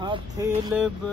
हाथी लेब